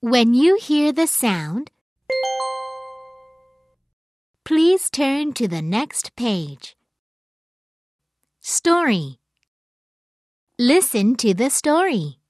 When you hear the sound, please turn to the next page. Story. Listen to the story.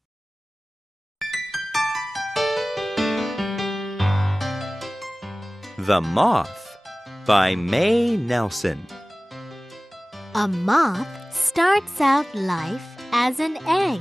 The Moth by Mae Nelson. A moth starts out life as an egg.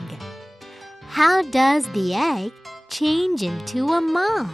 How does the egg change into a moth?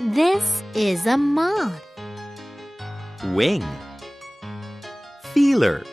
This is a moth. Wing. Feeler.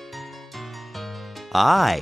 Eye.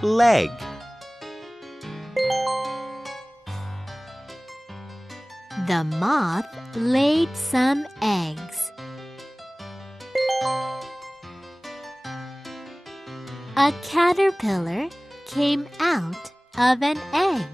Leg. The moth laid some eggs. A caterpillar came out of an egg.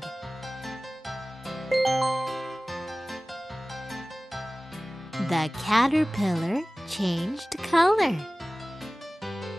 The caterpillar changed color.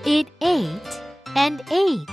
It ate and ate.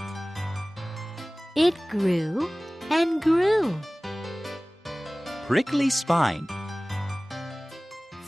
It grew and grew. Prickly spine.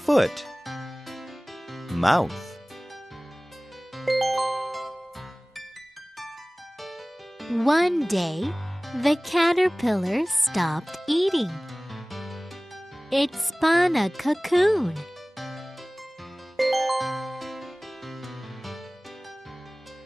Foot. Mouth. One day, the caterpillar stopped eating. It spun a cocoon.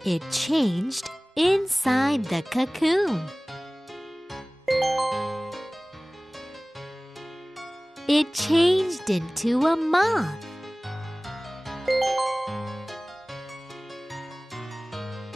It changed inside the cocoon. It changed into a moth.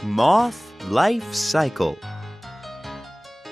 Moth life cycle.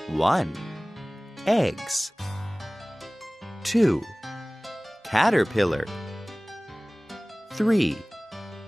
1. Eggs. 2. Caterpillar. 3.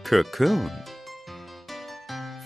Cocoon.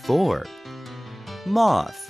4. Moth.